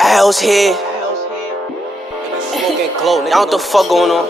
L's here. Smoking glow, nigga. I don't know what the fuck going on.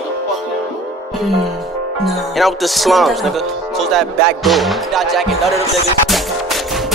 Mm, and I'm with the slums, nigga. Close that back door. Got jacket, none of them niggas.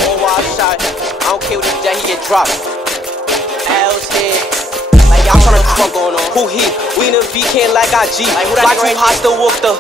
One wild shot. I don't care what the jack, he get dropped. L's here. Like, y'all tryna fuck going on. Who he? We in the V can't like IG. Like, who that Block too hostile, whoop the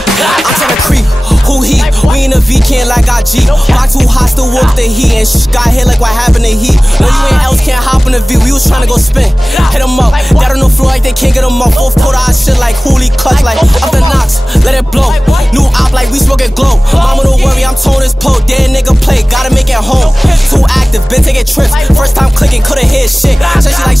like IG. Block too hostile, whoop the heat. And sh got hit like what happened to heat. No, you ain't else can't hop in the V. We was tryna go spin. Hit him up. That on the floor like they can't get him up. Fourth quarter, I shit like Hooli clutch. Like up the knocks. Let it blow. New op like we smoking glow. Mama don't worry, I'm tone this po. Dead nigga play. Gotta make it home. Too active. Been taking trips. First time clicking, could've hit shit. Said she like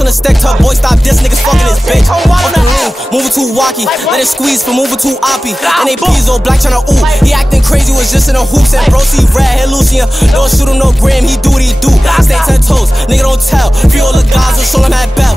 on the stack Tell boy stop this niggas fucking this bitch. Off the lean. Moving too walkie. Let it squeeze for moving too oppy. And they pizzo black tryna ooh. He acting crazy, was just in the hoops. And bro, see red hair Lucian. Don't shoot him no gram, he do what he do. Stay ten toes, nigga don't tell. Viola Gaza, show him at bell.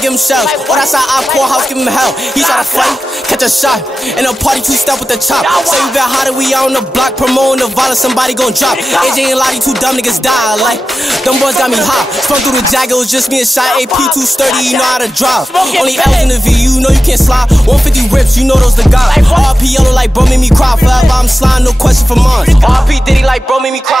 Give him shells. Or that's how I pour house, give him hell. He try to fight, catch a shot. In a party, two step with the chop. Say we been hotter, we out on the block, promoting the violence, somebody gon' drop. AJ and Lottie, two dumb niggas die. Like, them boys got me hot. Spun through the jacket, it was just me and shot. AP 230, you know how to drive. Only L's in the V, you know you can't slide. 150 rips, you know those the guys. RP yellow like bro, made me cry forever. I'm sliding, no question for mine. RP Diddy like bro, made me cry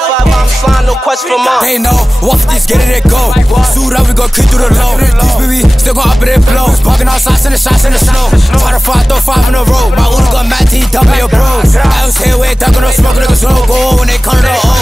forever. I'm sliding, no question for mine. They know, what this, get it, it go. Suit up, we gon' creep through the low. These baby, still gon' up it and blow. Bugging all shots in the shots in the snow. Try to fight, throw five in a row. My Uno got mad T, double your bros. I was here with ducking no smoke, niggas no go when they come to the O.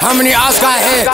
How many odds got hit?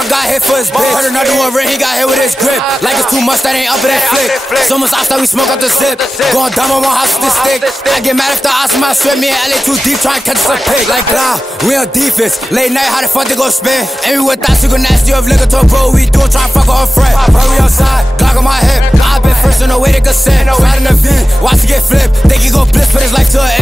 I one got hit for his bitch. Heard another one ring, he got hit with his grip. Like it's too much, that ain't up in that flick. So much ops that we smoke out the zip. Going dumb on one house with the stick. I get mad if the odds my sweat. Me and LA too deep, trying to catch us a pig. Like, blah, we on defense. Late night, how the fuck they gon' spin? And we with that super nasty of liquor talk, bro. We do try to fuck on friend. Bro, we outside, Glock on my hip. i been first on the way to consent. Right in the vent, watch it get flipped. Think he gon' blitz, put his life to an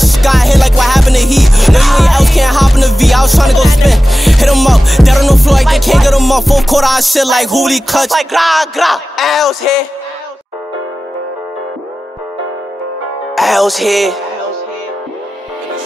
the heat. Got hit like what happened to heat. No, you ain't else can't hop in the V. I was tryna go spin. Hit him up. Dead on the floor like they can't get him up. Fourth quarter, I shit like Hooli clutch. Like gra gra. L's here. L's here.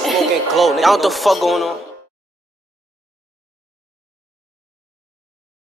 Smoking glow, nigga. I don't what the fuck going on.